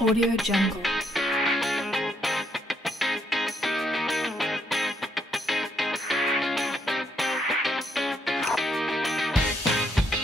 Audio Jungle.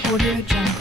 Audio Jungle.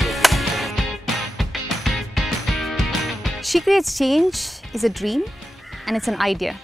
She Creates Change is a dream and it's an idea.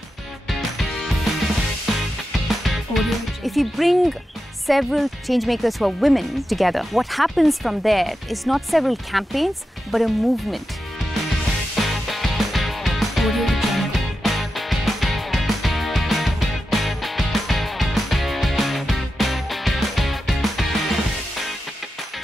Audio If you bring several changemakers who are women together, what happens from there is not several campaigns, but a movement.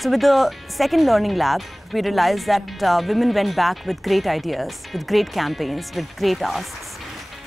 So with the second learning lab, we realized that uh, women went back with great ideas, with great campaigns, with great asks.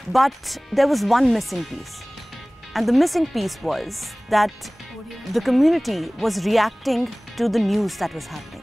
But there was one missing piece. And the missing piece was that the community was reacting to the news that was happening.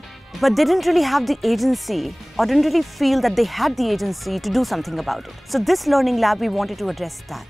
But they didn't really have the agency or didn't really feel that they had the agency to do something about it. So this learning lab, we wanted to address that.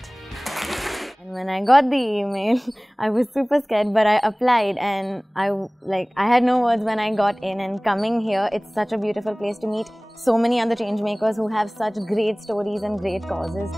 And when I got the email, I was super scared, but I applied and I like I had no words when I got in. And coming here, it's such a beautiful place to meet so many other change makers who have such great stories and great causes.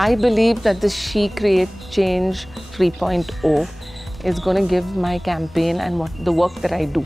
I believe that the She Create Change 3.0 is going to give my campaign and what, the work that I do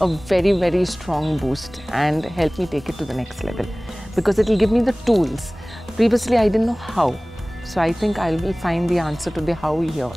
a very, very strong boost and help me take it to the next level because it will give me the tools. Previously, I didn't know how. So I think I will find the answer to the how here.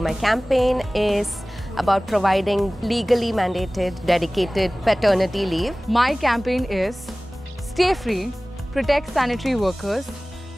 My campaign is about providing legally mandated, dedicated paternity leave. My campaign is Stay Free, Protect Sanitary Workers,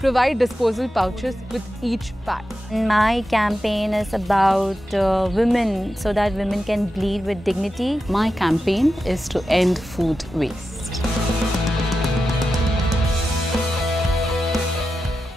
Provide Disposal Pouches with each pack. My campaign is about uh, women so that women can bleed with dignity. My campaign is to end food waste.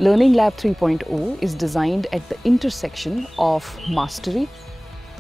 Learning Lab 3.0 is designed at the intersection of mastery,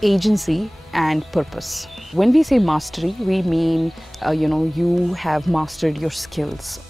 agency and purpose. When we say mastery, we mean, uh, you know, you have mastered your skills.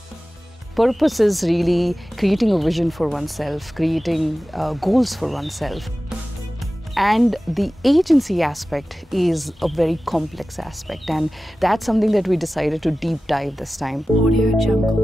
Purpose is really creating a vision for oneself, creating uh, goals for oneself. And the agency aspect is a very complex aspect and that's something that we decided to deep dive this time. Audio Jungle.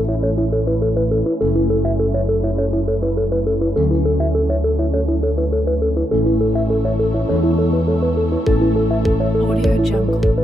Audio Jungle.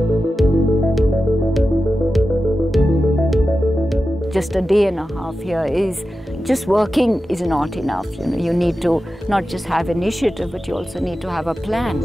just a day and a half here is just working is not enough. You know you need to not just have initiative but you also need to have a plan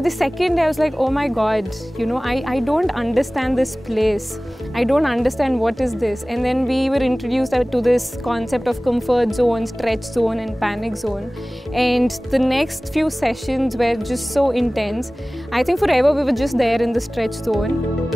the second day, I was like, oh my God, you know, I, I don't understand this place. I don't understand what is this. And then we were introduced to this concept of comfort zone, stretch zone, and panic zone. And the next few sessions were just so intense. I think forever we were just there in the stretch zone.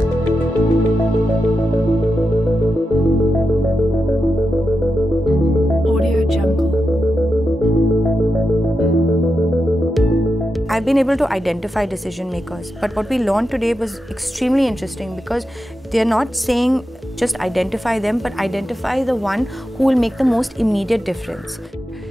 I've been able to identify decision makers, but what we learned today was extremely interesting because they're not saying just identify them, but identify the one who will make the most immediate difference.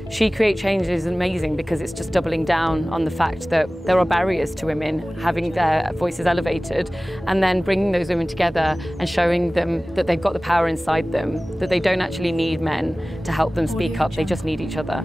She Create Change is amazing because it's just doubling down on the fact that there are barriers to women having their voices elevated and then bringing those women together and showing them that they've got the power inside them, that they don't actually need men to help them speak up, they just need each other.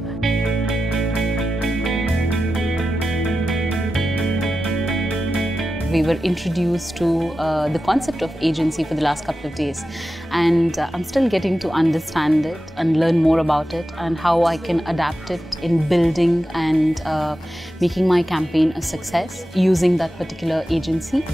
We were introduced to uh, the concept of agency for the last couple of days, and uh, I'm still getting to understand it and learn more about it and how I can adapt it in building and uh, making my campaign a success using that particular agency.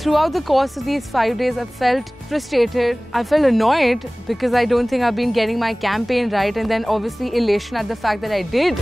Throughout the course of these five days, I felt frustrated. I felt annoyed because I don't think I've been getting my campaign right, and then obviously elation at the fact that I did.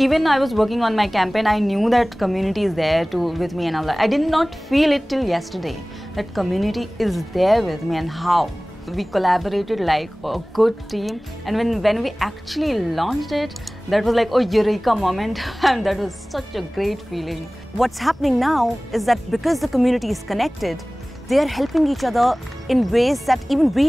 even I was working on my campaign, I knew that community is there to with me and all. I did not feel it till yesterday that community is there with me and how. We collaborated like a good team. And when, when we actually launched it, that was like a eureka moment. and that was such a great feeling. What's happening now is that because the community is connected, they are helping each other in ways that even we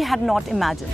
had not imagined.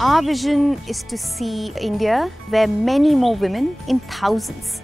Our vision is to see India where many more women, in thousands,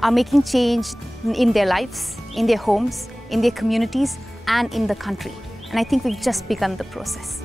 are making change in their lives, in their homes, in their communities, and in the country. And I think we've just begun the process.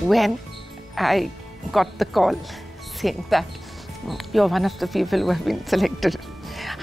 When I got the call saying that mm, you're one of the people who have been selected,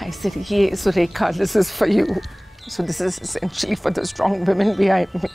I said, Yes, Surekha, this is for you. So, this is essentially for the strong women behind me.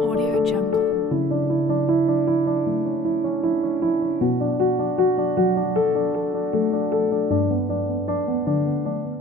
Audio Jungle.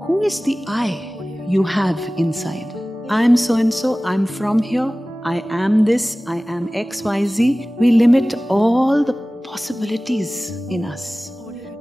Who is the I you have inside? I'm so and so, I'm from here, I am this, I am XYZ. We limit all the possibilities in us.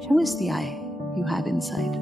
Who is the I you have inside?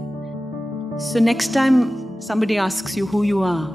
So, next time somebody asks you who you are,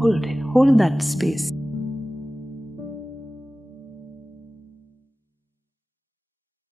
hold it, hold that space.